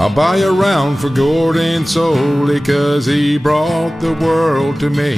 I'll buy a round for Gordon Solie cause he brought the world to me.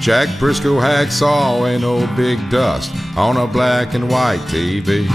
Jack Brisco hacksaw and old Big Dust on a black and white TV.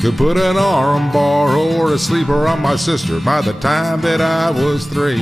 Could put an arm bar or a sleeper on my sister by the time that I was three.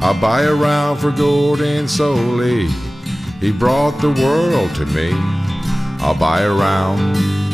I'll buy a round for Gordon Solie. He brought the world to me. I'll buy a round.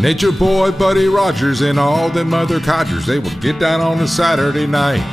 Nature Boy, Buddy Rogers, and all them other codgers, they would get down on a Saturday night.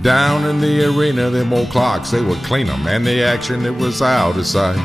Down in the arena, them old clocks, they would clean 'em, and the action, it was out of sight.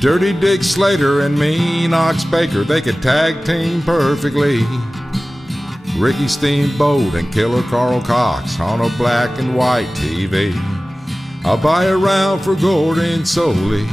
Dirty Dick Slater and Mean Ox Baker, they could tag team perfectly. Ricky Steamboat and Killer Karl Kox on a black and white TV. I'll buy a round for Gordon Solie.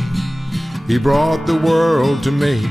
He brought the world to me.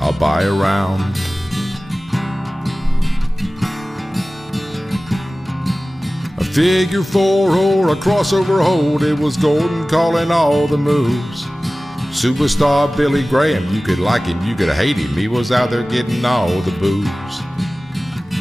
I'll buy a round. A figure four or a crossover hold, it was Gordon calling all the moves. Superstar Billy Graham, you could like him, you could hate him, he was out there getting all the booze.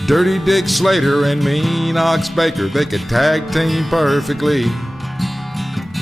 Dirty Dick Slater and Mean Ox Baker, they could tag team perfectly.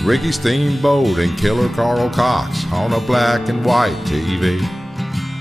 Ricky Steamboat and Killer Karl Kox on a black and white TV.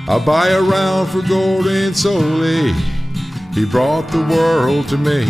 I'll buy a round for Gordon Solie. He brought the world to me.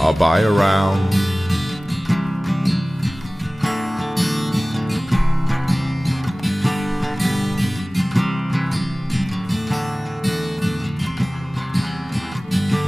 I'll buy a round.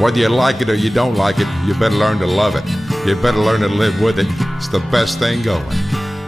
Whether you like it or you don't like it, you better learn to love it. You better learn to live with it. It's the best thing going.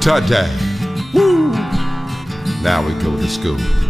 Today. Woo! Now we go to school.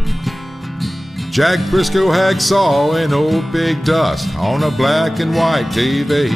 Jack Brisco hacksaw and old Big Dust on a black and white TV.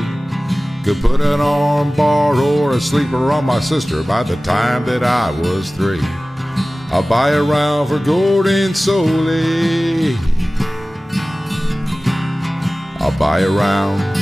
Could put an arm bar or a sleeper on my sister by the time that I was three. I'll buy a round for Gordon Solie. I'll buy a round.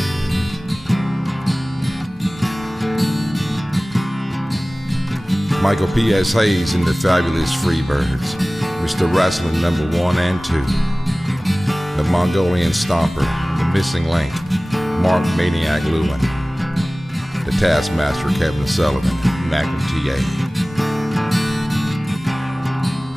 Michael P.S. Hayes and the Fabulous Freebirds. Mr. Wrestling number one and two. The Mongolian Stomper, The Missing Link, Mark Maniac Lewin, The Taskmaster Kevin Sullivan, TA.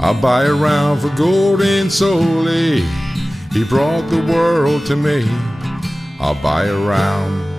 I'll buy a round for Gordon Solie. He brought the world to me. I'll buy a round.